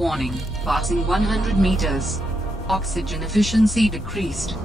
Warning, passing 100 meters. Oxygen efficiency decreased.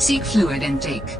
Seek fluid intake.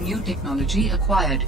New technology acquired.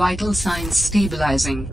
Vital signs stabilizing.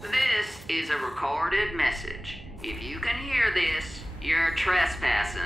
This is a recorded message. If you can hear this, you're trespassing.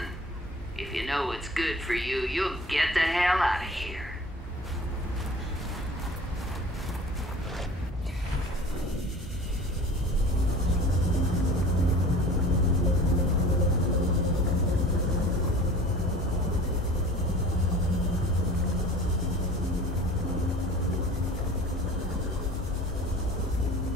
If you know what's good for you, you'll get the hell out of here.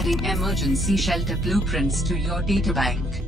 Adding emergency shelter blueprints to your databank.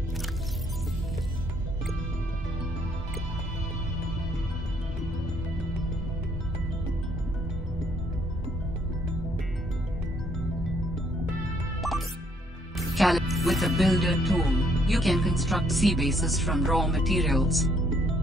With the Builder tool, you can construct sea bases from raw materials.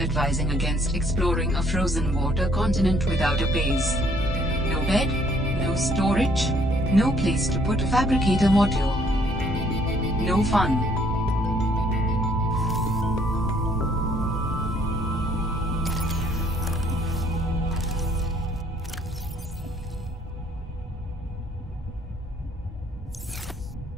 Advising against exploring a frozen water continent without a base. No bed, no storage, no place to put a fabricator module. No fun.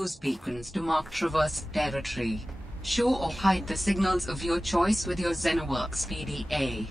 Use beacons to mark traversed territory. Show or hide the signals of your choice with your Xenoworks PDA.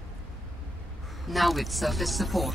Now with surface support.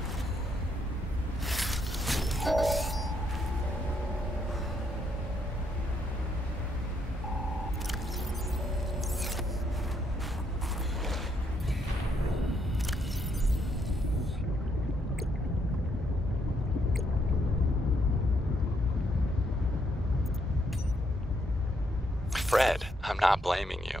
Fred, I'm not blaming you.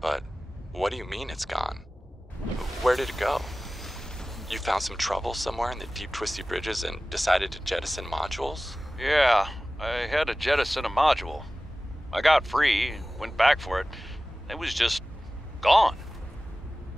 But what do you mean it's gone? Where did it go? You found some trouble somewhere in the deep, twisty bridges and decided to jettison modules? Yeah, I had to jettison a module. I got free, went back for it. It was just gone.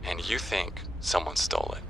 And you think someone stole it?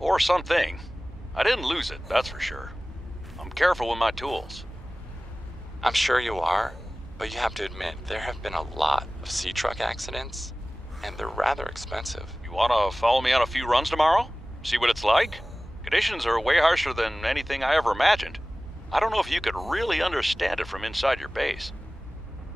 Or something. I didn't lose it, that's for sure. I'm careful with my tools. I'm sure you are, but you have to admit there have been a lot of sea truck accidents, and they're rather expensive. You wanna follow me on a few runs tomorrow? See what it's like? Conditions are way harsher than anything I ever imagined. I don't know if you could really understand it from inside your base.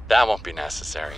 That won't be necessary.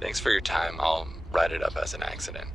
Thanks for your time. I'll write it up as an accident.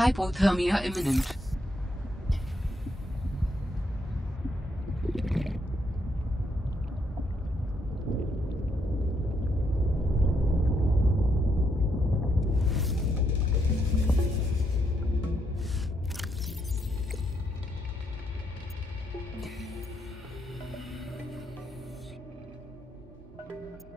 Hypothermia imminent.